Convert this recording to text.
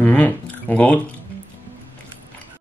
Mm, good.